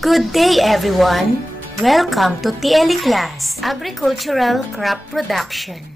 Good day everyone! Welcome to TLE class, Agricultural Crop Production.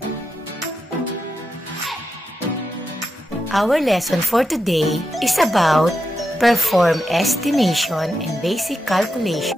Our lesson for today is about perform estimation and basic calculation.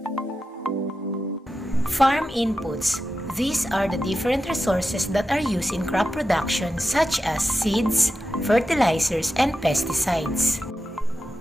Farm inputs. These are the different resources that are used in crop production such as seeds, fertilizers, and pesticides.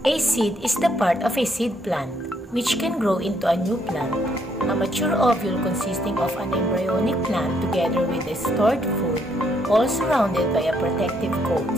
A seed is the part of a seed plant which can grow into a new plant. A mature ovule consisting of an embryonic plant together with a stored food, all surrounded by a protective coat.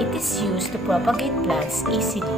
It is used to propagate plants easily.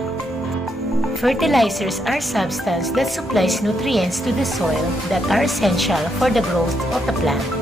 Fertilizers are substances that supplies nutrients to the soil that are essential for the growth of the plant.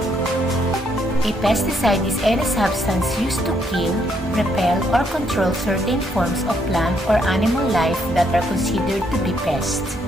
A pesticide is any substance used to kill, repel, or control certain forms of plant or animal life that are considered to be pests.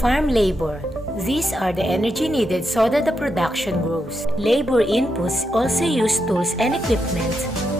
Farm labor. These are the energy needed so that the production grows. Labor inputs also use tools and equipment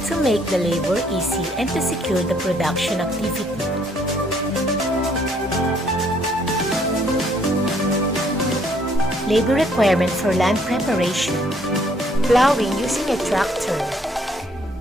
to make the labor easy and to secure the production activity. Labor requirement for land preparation. Plowing using a tractor.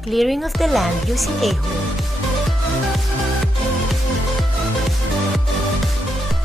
Clearing of the land using a hoe.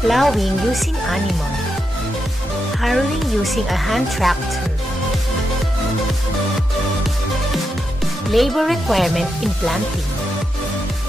Plowing using animal. Harrowing using a hand tractor. Labor requirement in planting.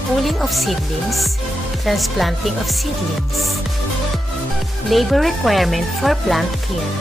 Pulling of seedlings. Transplanting of seedlings. Labor requirement for plant care.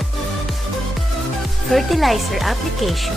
Fertilizer application.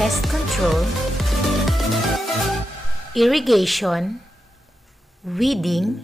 Pest control. Irrigation. Weeding.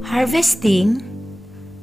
Harvesting.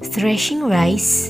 Threshing rice.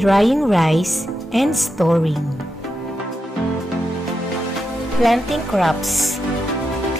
Drying rice and storing. Planting crops.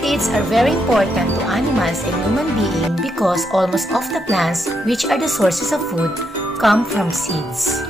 Seeds are very important to animals and human beings because almost all the plants, which are the sources of food, come from seeds.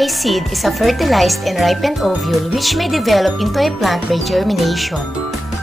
A seed is a fertilized and ripened ovule which may develop into a plant by germination.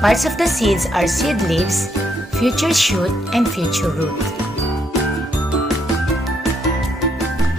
Parts of the seeds are seed leaves, future shoot, and future root.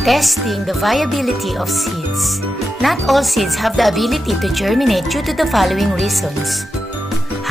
Testing the viability of seeds. Not all seeds have the ability to germinate due to the following reasons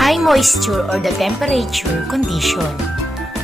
high moisture or the temperature condition,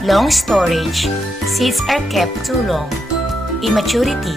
long storage, seeds are kept too long, immaturity,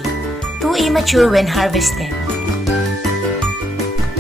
too immature when harvested.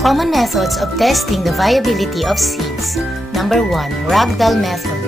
Common methods of testing the viability of seeds. Number 1. Ragdoll method.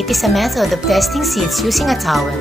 It is a method of testing seeds using a towel.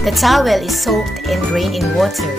The towel is soaked and drained in water,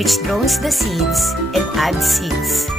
which drowns the seeds and adds seeds.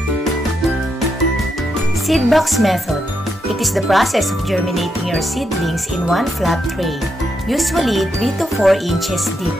Seed box method. It is the process of germinating your seedlings in one flat tray, usually 3 to 4 inches deep.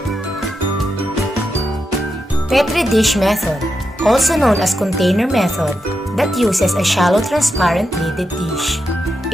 Petri dish method, also known as container method, that uses a shallow transparent lidded dish.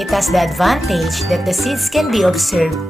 It has the advantage that the seeds can be observed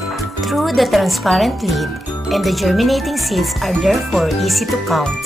through the transparent lid and the germinating seeds are therefore easy to count.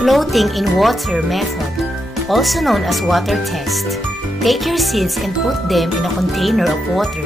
Floating in water method, also known as water test. Take your seeds and put them in a container of water.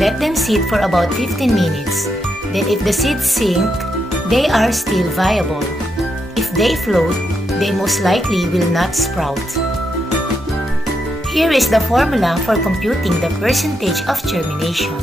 Let them sit for about 15 minutes. Then if the seeds sink, they are still viable. If they float, they most likely will not sprout. Here is the formula for computing the percentage of germination.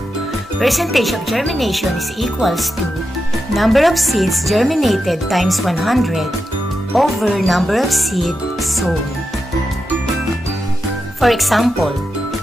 Percentage of germination is equals to number of seeds germinated times 100 over number of seeds sown. For example,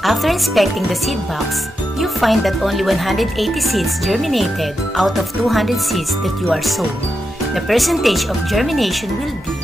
after inspecting the seed box, you find that only 180 seeds germinated out of 200 seeds that you are sown. The percentage of germination will be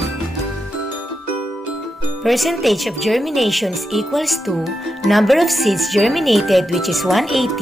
Percentage of germination is equals to number of seeds germinated which is 180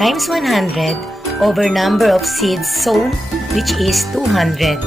times 100 over number of seeds sown which is 200.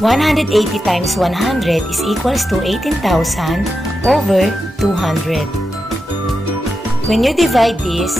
180 times 100 is equals to 18,000 over 200. When you divide this,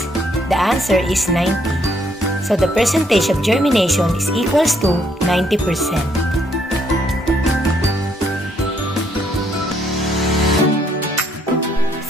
the answer is 90. So the percentage of germination is equals to 90%.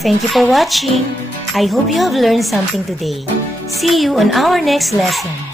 Thank you for watching. I hope you have learned something today. See you on our next lesson.